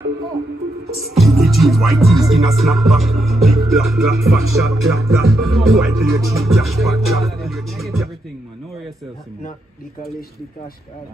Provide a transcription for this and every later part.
Skinny jeans, white tees in a snapback. Big black, black, fat shot, clap that. White play a cheap cash, fat shot, play a I cheap get everything, man. Know yourself, see me. Not the college, the cash card.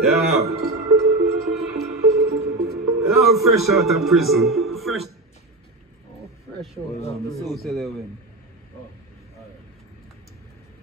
Yeah. Yeah, I'm fresh out of prison. Fresh. Oh, fresh out. on, the so tell you when.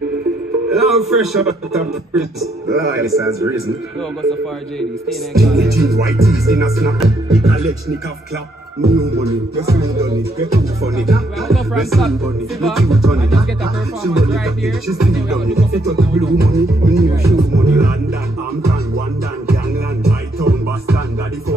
Yeah, I'm fresh out of prison. Ah, this has risen. Yo, go so far, JD. Stay in that Skinny white tees in a snap. The off clap. New money, just new done it, get too funny. Well, go from Best top, new bunny, sit me back, cute honey. and just get a She money right here, she still done it. Set up the blue money, me new shoe money. London, Hampton, London, Gangland, Bytown, Boston, Daddy Fall,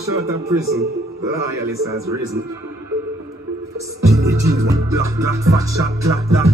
fresh out of prison. Ah, this has risen. Skinny jeans, white black, black, fat shot, clap that.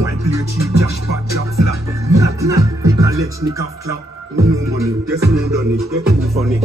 White play cheap, cash pot, drop flat. Knock, knock, nick a lech, nick off clap. New money, guess who done it? Get too funny.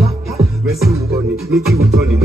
We so funny, me cute honey.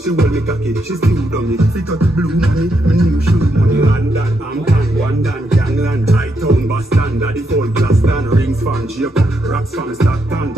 She hold me cocky, she still it. Fit out the blue money, me new shoe money. London, Hampton, London, Gangland, Hightown, Boston, Daddy Fall, Glaston, rings from Jacob, rocks from Stockton,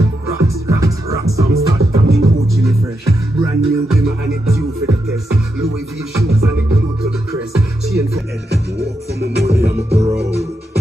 test. Louis V shoes and it glued to the crest. Chain for head, walk for my money, I'm a pro.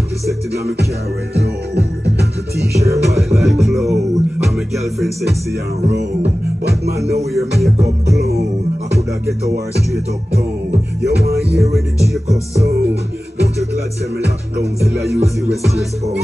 The setting on me car went low. The t-shirt white like cloud. And my girlfriend sexy and round. But man now wear makeup clown. I coulda get a war straight uptown. You want hear when the Jacob sound. But you glad say me lockdown till I use US chase phone.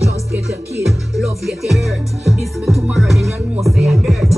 Just get your kid, love get your hurt. This me tomorrow, then you know say a dirt.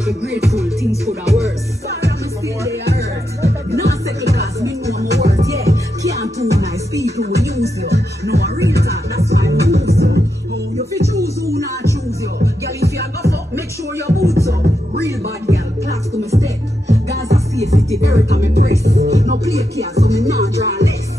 I feel grateful, things could have worse. Sorry, I'm still there hurt. No second class, me know I'm worth, yeah. Can't too nice, people will use you. No a real talk, that's why I move you. Oh, you fi choose who not choose you. Girl, if you go fuck, make sure your boots up. Real bad girl, class to me step. Gaza safe, it is Erica me press. No play care, so me not draw less.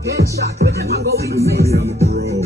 Headshot, we never go The with money sex. I'm a pro.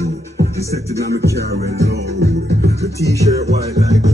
The setting on me car went low. The t-shirt white like cloud. And my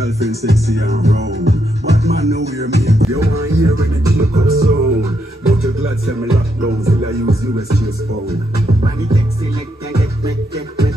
girlfriend sexy and round. But man know wear me. You want hear when the Jacob sound. But you glad say me lockdown till I use US chase phone. Money text select and get me, get me.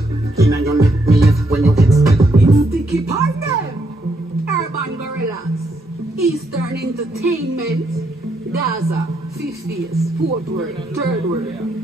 Inna your neck, me left when you expect. It's Sticky Park them. Urban Gorillas. Eastern Entertainment. Gaza. Fifth. Fourth word. Third word.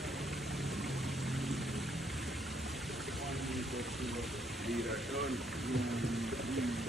One, one close up.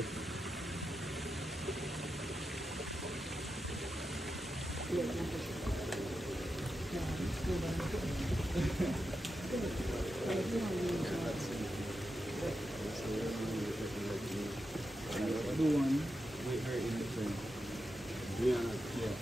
Yeah, yeah.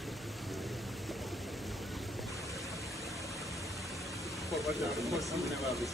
A little bit there. Yeah, That's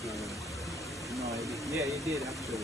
a good. Action. Do one with her in the frame. Yeah. Yeah. No, he did. yeah, he did actually.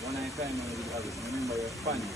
One night time I did have it. Remember, you're funny.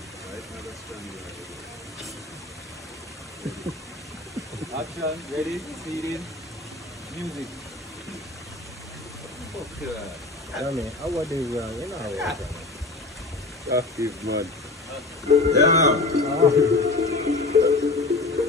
Action, ready, speeding, music. I mean, I would do wrong, you know how it is. mud. Yeah.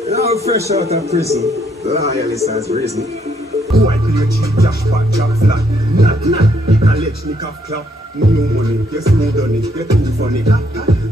Yeah, I'm oh. fresh out of prison. Oh, yeah, this has risen. White cheap, cash pot, drop flat. A lech, nick off clap. New money, guess who done it? Get too funny.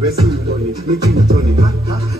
We so money, me cute honey.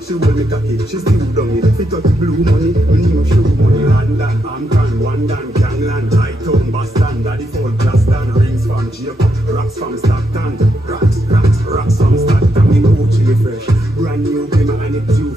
She hold me cocky, she still done it. Fit the blue money, me new shoe money. London, Hampton, London, Gangland, Hightown, Boston, Daddy Fall, Glaston, Ring Jacob. Rocks from Stockton. Rocks, rocks, rocks from Stockton. Me Gucci me fresh. Brand new glimmer and it due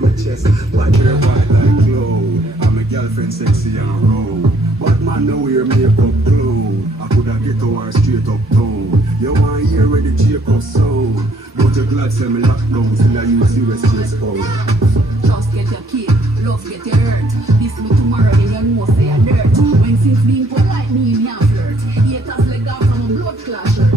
for my chest. But wear white like glow. And my girlfriend sexy and roll. But man no wear makeup glow. I coulda get to her straight up town. You want hear where the Jacob sound. But you glad say me lockdown till I use US chest phone. Just get your key, love get your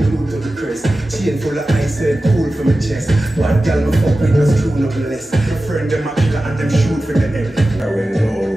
and the. Chain full of ice and cool for my chest. Me fuck with no. My friend them and them shoot for the head. I went low.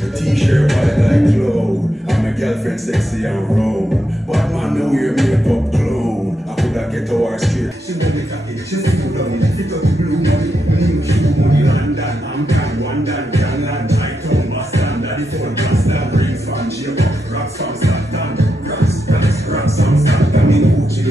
The t-shirt white like glow. And my girlfriend sexy and roll. But man no wear makeup clone. I coulda get her straight. She know me cocky. She say you down. Fit up the blue money. Me shoe money. London. I'm gone. One done. Tight town. Boston. Phone. Boston. Rings from Jacob. Rocks from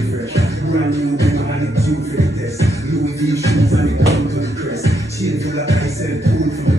fresh. Brand new paper and a two fit test. Louis V shoes and it come to the crest. the like I said, pull from